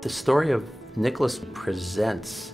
The story of Nicolas presents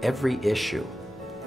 every issue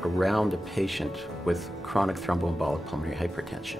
around a patient with chronic thromboembolic pulmonary hypertension.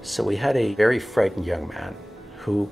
So we had a very frightened young man who,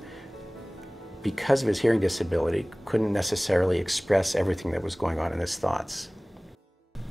because of his hearing disability, couldn't necessarily express everything that was going on in his thoughts.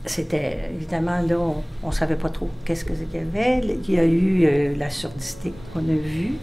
C'était évidemment là, on ne savait pas trop qu'est-ce qu'il y avait. Il y a eu euh, la surdité qu'on a vue.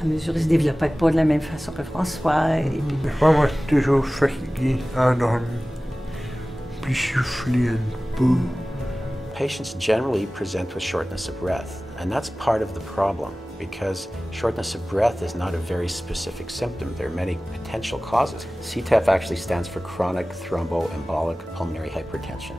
À mesure qu'il ne se développait pas de la même façon que François. Et puis, Des fois, moi, je suis toujours fatigué, endormi, puis soufflé un peu. Patients generally present with shortness of breath, and that's part of the problem because shortness of breath is not a very specific symptom. There are many potential causes. CTEPH actually stands for chronic thromboembolic pulmonary hypertension.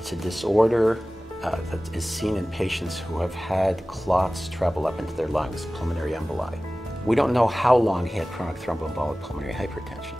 It's a disorder uh, that is seen in patients who have had clots travel up into their lungs, pulmonary emboli. We don't know how long he had chronic thromboembolic pulmonary hypertension.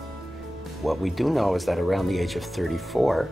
What we do know is that around the age of 34,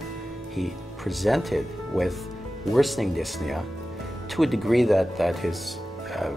he presented with worsening dyspnea to a degree that, that his uh,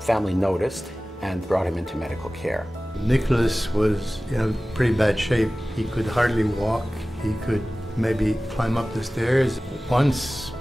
family noticed and brought him into medical care. Nicolas was in pretty bad shape. He could hardly walk. He could maybe climb up the stairs. Once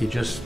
he just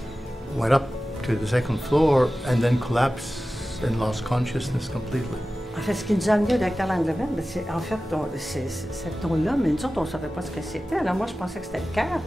went up to the second floor and then collapsed and lost consciousness completely. en fait, ce qui nous a amené au docteur Landrevel, c'est en fait on- c'est- c'est- cette ton-là, mais nous autres, on ne savait pas ce que c'était. Alors moi, je pensais que c'était le cœur.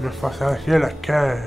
Je me faisais le cœur.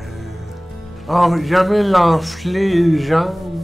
Ah, oh, jamais l'enfler les jambes.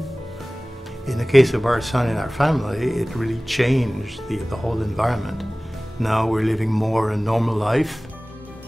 In the case of our son and our family, it really changed the, the whole environment. Now we're living more a normal life.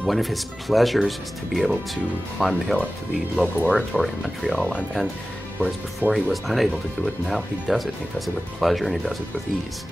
One of his pleasures is to be able to climb the hill up to the local oratory in Montreal, and, and whereas before he was unable to do it, now he does it. He does it with pleasure and he does it with ease.